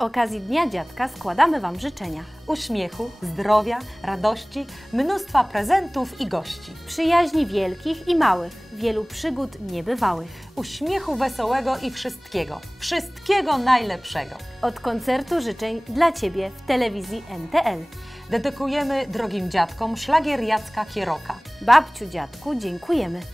okazji Dnia Dziadka składamy Wam życzenia. Uśmiechu, zdrowia, radości, mnóstwa prezentów i gości. Przyjaźni wielkich i małych, wielu przygód niebywałych. Uśmiechu wesołego i wszystkiego. Wszystkiego najlepszego. Od koncertu życzeń dla Ciebie w telewizji NTL. Dedykujemy drogim dziadkom szlagier Jacka Kieroka. Babciu, dziadku, dziękujemy.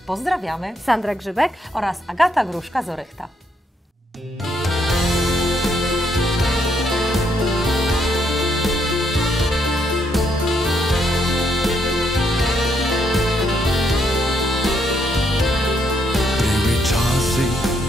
Pozdrawiamy Sandra Grzybek, oraz Agata Gruszka-Zorychta.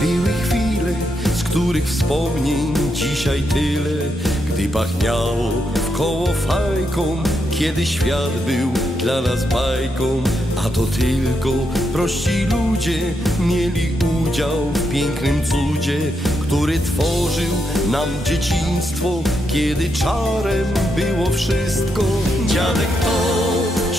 Były chwile, z których wspomnień dzisiaj tyle, gdy pachniało w koło fajką, kiedy świat był dla nas bajką, a to tylko prości ludzie mieli udział w pięknym cudzie, który tworzył nam dzieciństwo, kiedy czarem było wszystko. Dziadek to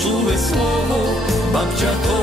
czułe słowo, babcia to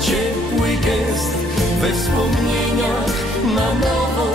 ciepły gest, we wspomnieniach na nowo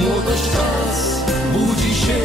młodość czas budzi się.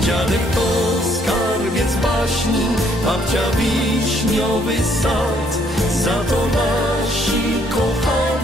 Dziadek to skarbiec baśni, babcia wiśniowy sad. Za to nasi kochani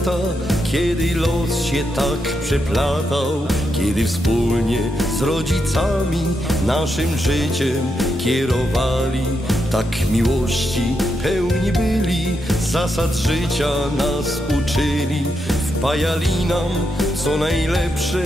lata, kiedy los się tak przeplatał, kiedy wspólnie z rodzicami naszym życiem kierowali. Tak miłości pełni byli, zasad życia nas uczyli, wpajali nam co najlepsze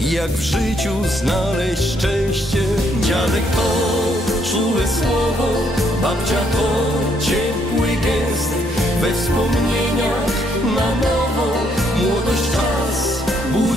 i jak w życiu znaleźć szczęście. Dziadek to czułe słowo, babcia to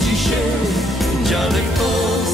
budzi się. Dziadek to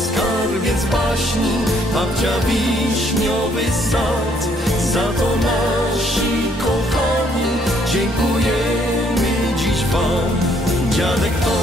skarbiec baśni, babcia wiśniowy sad. Za to nasi kochani dziękujemy dziś wam. Dziadek to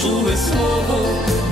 czułe słowo,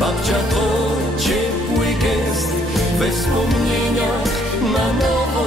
babcia to ciepły gest, we wspomnieniach na nowo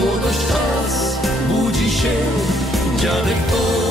młodość czas budzi się. Dziadek to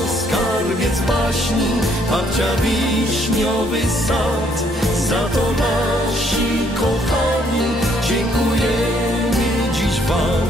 skarbiec baśni, babcia wiśniowy sad. Za to nasi kochani dziękujemy dziś wam.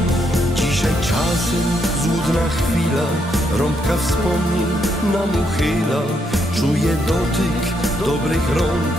Dzisiaj czasem złudna chwila, rąbka wspomnień nam uchyla. Czuję dotyk dobrych rąk,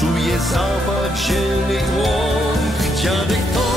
czuję zapach zielnych łąk. Dziadek to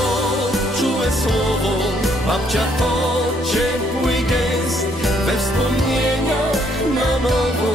czułe słowo, babcia to ciepły gest. We wspomnieniach na nowo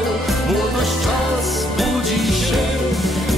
młodość czas budzi się.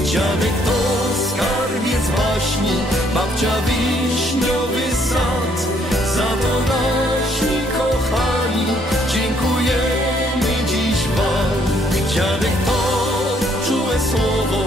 Dziadek to skarbiec baśni, babcia wiśniowy sad. Za to nasi kochani dziękujemy dziś wam. Dziadek to czułe słowo,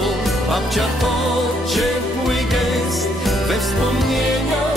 babcia to ciepły gest. We wspomnieniach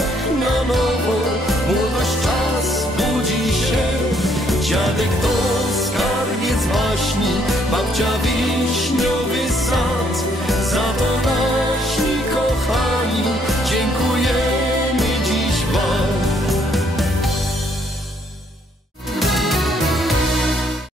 baśni, babcia wie.